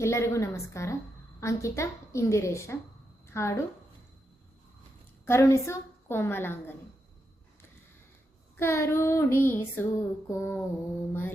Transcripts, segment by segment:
ಎಲ್ಲರಿಗೂ ನಮಸ್ಕಾರ. ಅಂಕಿತ, ಇಂದಿರೇಶ, ಹಾಡು, ಕರುಣಿಸು, ಕೋಮಲಾಂಗನೆ. ಕರುಣಿಸು, ಕೋಮಲಾಂಗನೆ,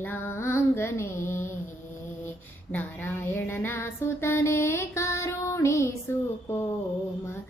ನಾರಾಯಣನ ಸುತನೆ ಕರುಣಿಸು, ಕೋಮಲಾಂಗನೆ.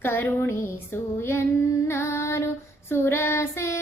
ಕರುಣಿಸು ಎನ್ನಾನು ಸುರಸೇವಿತ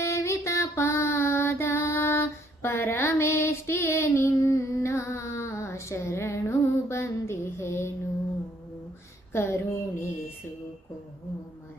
ಕರುಣಿಸು ಕೋಮಲಾಂಗನೆ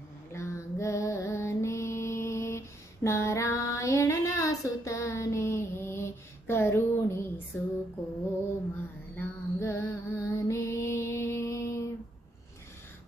ನಾರಾಯಣನ ಸುತನೆ ಕರುಣಿಸು ಕೋಮಲಾಂಗನೆ.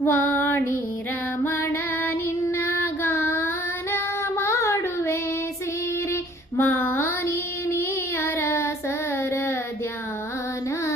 ವಾಣಿ ರಮಣ ನಿನ್ನ ಗಾನ ಮಾಡುವೆ ಸಿರಿ ಮಾನಿನಿ ಅರಸರ ಧ್ಯಾನದೊಳಿರಿಸೋ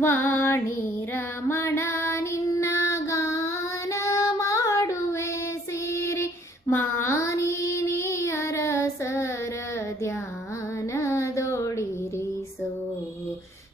ವಾಣಿ ರಮಣ, ನಿನ್ನ ಗಾನ ಮಾಡುವೆ ಸಿರಿ ಮಾನಿನಿ ಅರಸರ ಧ್ಯಾನದೊಳಿರಿಸೋ.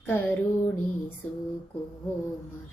ಕರುಣಿಸು ಕೋಮಲಾಂಗನೆ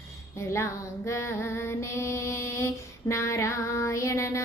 ನಾರಾಯಣನ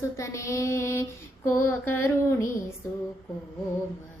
ಸುತನೆ ಕೋ, ಕರುಣಿಸು ಕೋಮಲಾಂಗನೆ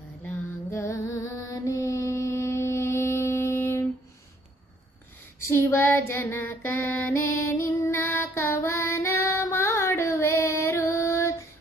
ಶಿವಜನಕನೆ ನಿನ್ನ ಕವನ ಮಾಡುವೆರು.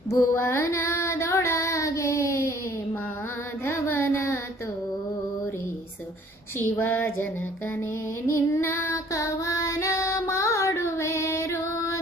ಭುವನದೊಳಗೆ ಮಾಧವನ ತೋರಿಸು. ಶಿವಜನಕನೆ ನಿನ್ನ ಕವನ ಮಾಡುವೆರು.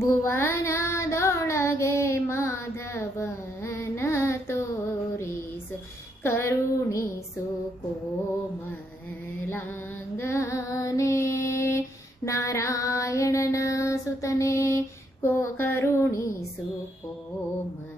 ಭುವನದೊಳಗೆ ಮಾಧವನ ತೋರಿಸು. ಕರುಣಿಸು ಕರುಣಿಸು ಕೋಮಲಾಂಗನೆ.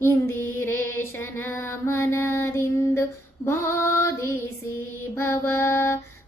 ಇಂದಿರೇಶನ ಮನದಿಂದು ಬೋಧಿಸಿ ಭವ,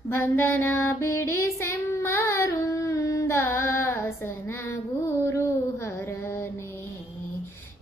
ಬಂಧನ ಬಿಡಿಸೆಮ್ಮರುಂದಾಸನ ಗುರು ಹರನೆ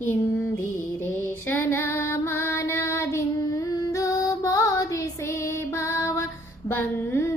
ಇಂದಿರೇಶನ ಮನದಿಂದು ಬೋಧಿಸಿ ಭಾವ ಬಂಧನ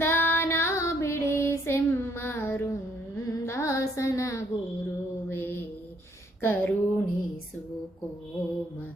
ಬಿಡಿಸೆಮ್ಮರುಂದಾಸನ ಗುರುವೇ ಕರುಣಿಸು ಕೋಮಲಾಂಗನೆ.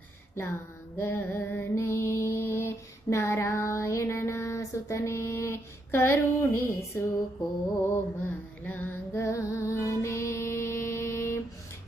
ನಾರಾಯಣನ ಸುತನೆ ಕರುಣಿಸು ಕೋಮಲಾಂಗನೆ.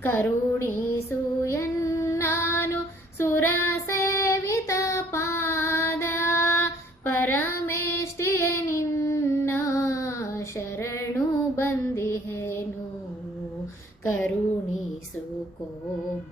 ಕರುಣಿಸು ಎನ್ನಾನು ಕರುಣಿಸು ಕೋಮಲಾಂಗನೆ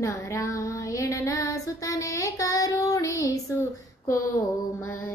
ನಾರಾಯಣನ ಸುತನೆ ಕರುಣಿಸು ಕೋಮಲಾಂಗನೆ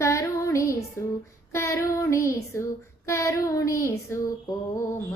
ಕರುಣಿಸು ಕರುಣಿಸು ಕರುಣಿಸು ಕೋಮಲಾಂಗನೆ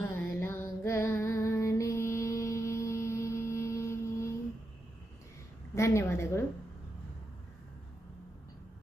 ಧನ್ಯವಾದಗಳು